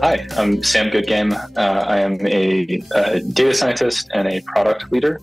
Hi, I'm Sam Goodgame. Uh, I am a, a, data scientist and a product leader.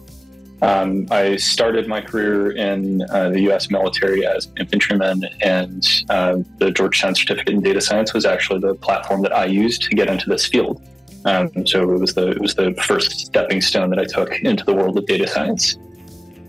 Um, I started my career in uh, the U.S. military as an infantryman, and uh, the Georgetown Certificate in Data Science was actually the platform that I used to get into this field. Um, so it was the it was the first stepping stone that I took into the world of data science.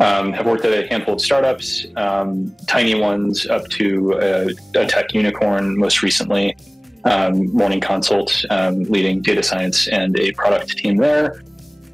Um, have worked at a handful of startups, um, tiny ones up to a, a, tech unicorn. Most recently, um, Morning Consult, um, leading data science and a product team there.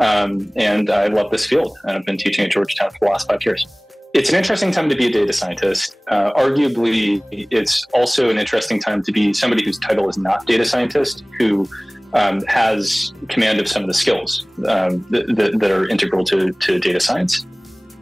Um, and I love this field. I've been teaching at Georgetown for the last five years. It's an interesting time to be a data scientist. Uh, arguably, it's also an interesting time to be somebody whose title is not data scientist, who um, has command of some of the skills um, that, that, are integral to, to data science.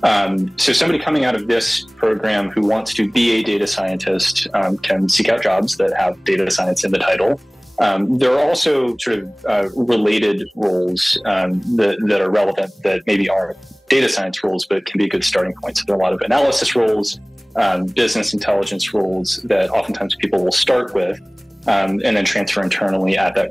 Um, so, somebody coming out of this program who wants to be a data scientist um, can seek out jobs that have data science in the title. Um, there are also sort of uh, related roles um, that, that, are relevant that maybe aren't data science roles, but can be a good starting point. So, there are a lot of analysis roles, um, business intelligence roles that oftentimes people will start with um, and then transfer internally at that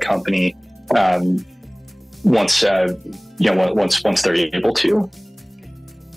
company once uh, you know once once they're able to.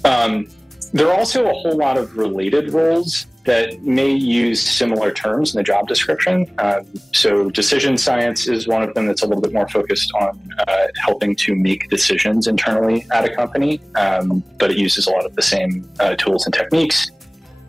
Um, there are also a whole lot of related roles that may use similar terms in the job description. Um, so, decision science is one of them that's a little bit more focused on uh, helping to make decisions internally at a company, um, but it uses a lot of the same uh, tools and techniques.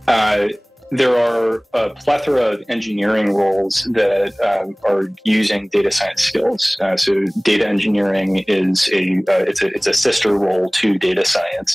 Uh, there are a plethora of engineering roles that um, are using data science skills. Uh, so, data engineering is a uh, it's a it's a sister role to data science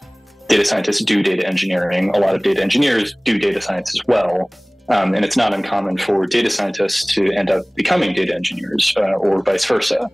data scientists do data engineering. A lot of data engineers do data science as well. Um, and it's not uncommon for data scientists to end up becoming data engineers uh, or vice versa.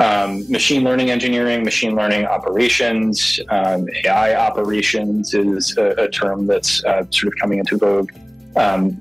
Um, machine learning engineering, machine learning operations, um, AI operations is a, a term that's uh, sort of coming into vogue. Um,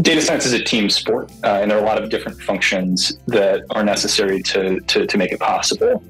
data science is a team sport, uh, and there are a lot of different functions that are necessary to, to, to make it possible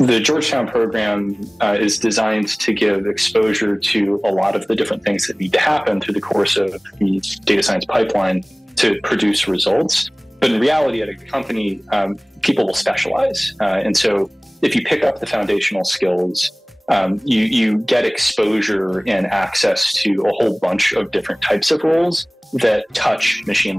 the Georgetown program uh, is designed to give exposure to a lot of the different things that need to happen through the course of the data science pipeline to produce results. But in reality, at a company, um, people will specialize. Uh, and so if you pick up the foundational skills, um, you, you get exposure and access to a whole bunch of different types of roles that touch machine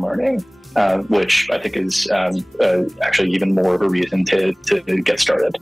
learning. Uh, which I think is um, uh, actually even more of a reason to, to get started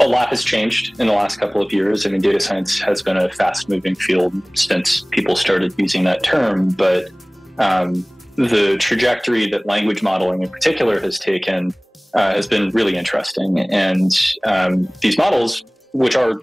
a lot has changed in the last couple of years. I mean, data science has been a fast moving field since people started using that term, but um, the trajectory that language modeling in particular has taken uh, has been really interesting. And um, these models, which are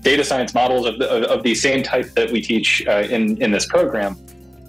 data science models of, the, of, the same type that we teach uh, in, in this program,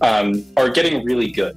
um, are getting really good.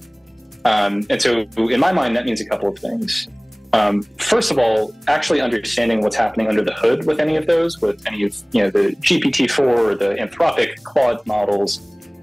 Um, and so, in my mind, that means a couple of things. Um, first of all, actually understanding what's happening under the hood with any of those, with any of you know the GPT-4 or the Anthropic Claude models,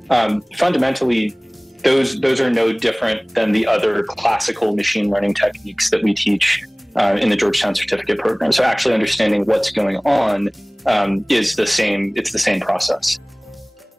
um, fundamentally, those those are no different than the other classical machine learning techniques that we teach uh, in the Georgetown Certificate Program. So actually understanding what's going on um, is the same. It's the same process.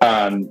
Um,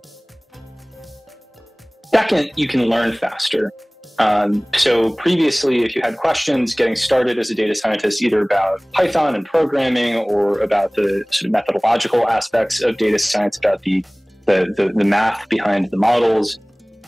second, you can learn faster. Um, so previously, if you had questions getting started as a data scientist, either about Python and programming or about the sort of methodological aspects of data science, about the the, the, the math behind the models,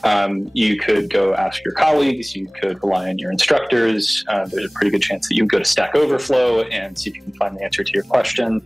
um, you could go ask your colleagues. You could rely on your instructors. Uh, there's a pretty good chance that you go to Stack Overflow and see if you can find the answer to your question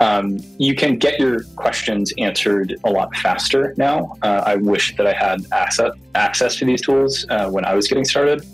um, you can get your questions answered a lot faster now. Uh, I wish that I had asset, access to these tools uh, when I was getting started.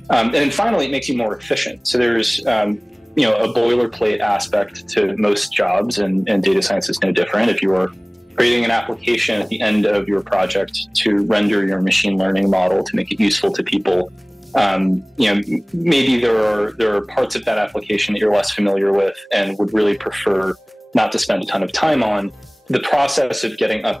Um, and then finally, it makes you more efficient. So there's um, you know a boilerplate aspect to most jobs, and, and data science is no different. If you are creating an application at the end of your project to render your machine learning model to make it useful to people, um, you know, maybe there are there are parts of that application that you're less familiar with and would really prefer not to spend a ton of time on. The process of getting up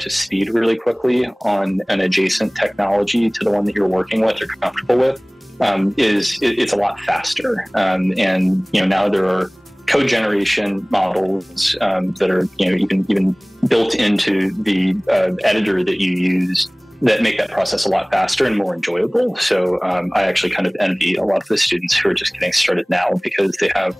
to speed really quickly on an adjacent technology to the one that you're working with or comfortable with um, is it, it's a lot faster. Um, and you know now there are code generation models um, that are you know even even built into the uh, editor that you use that make that process a lot faster and more enjoyable. So um, I actually kind of envy a lot of the students who are just getting started now because they have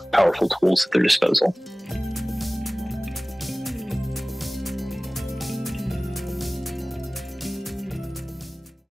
powerful tools at their disposal.